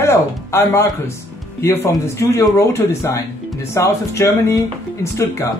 I'm Markus, here from the studio Roto Design in the south of Germany in Stuttgart.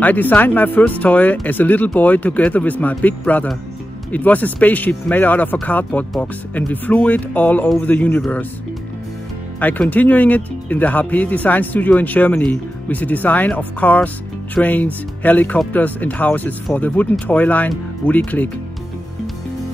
I designed my first toy as a little boy together with my big brother. It was a spaceship made out of a cardboard box and we flew it all over the universe. I continuing it in the HP Design Studio in Germany with the design of cars, trains, helicopters and houses for the wooden toy line Woody Click.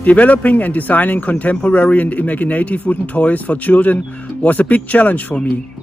Developing and designing contemporary and imaginative wooden toys for children was a big challenge for me.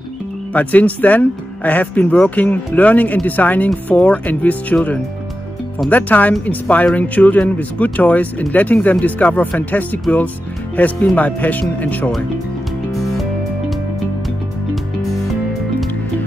But since then, I have been working, learning and designing for and with children. From that time, inspiring children with good toys and letting them discover fantastic worlds has been my passion and joy.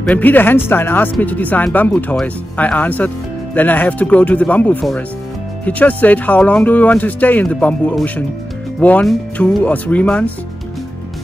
When Peter Handstein asked me to design bamboo toys, I answered, then I have to go to the bamboo forest. He just said, how long do you want to stay in the bamboo ocean? One, two or three months?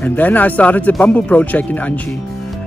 And then I started the bamboo project in Anji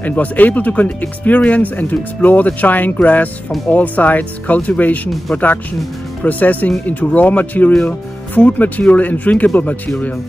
and was able to experience and to explore the giant grass from all sides, cultivation, production, processing into raw material, food material and drinkable material.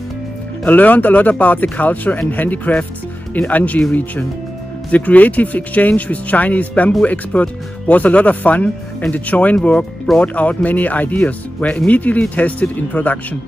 I learned a lot about the culture and handicrafts in Anji region the creative exchange with Chinese bamboo expert was a lot of fun and the joint work brought out many ideas, were immediately tested in production.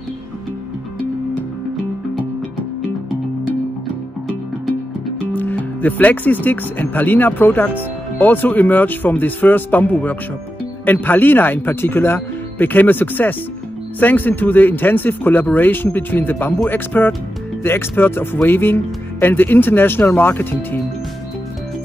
The Flexi Sticks and Pallina products also emerged from this first bamboo workshop. And Pallina in particular became a success, thanks to the intensive collaboration between the bamboo expert, the experts of waving and the international marketing team.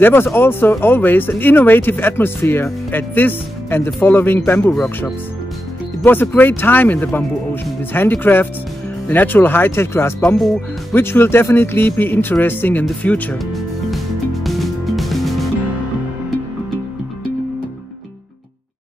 There was also always an innovative atmosphere at this and the following bamboo workshops. It was a great time in the bamboo ocean with handicrafts, the natural high-tech grass bamboo, which will definitely be interesting in the future.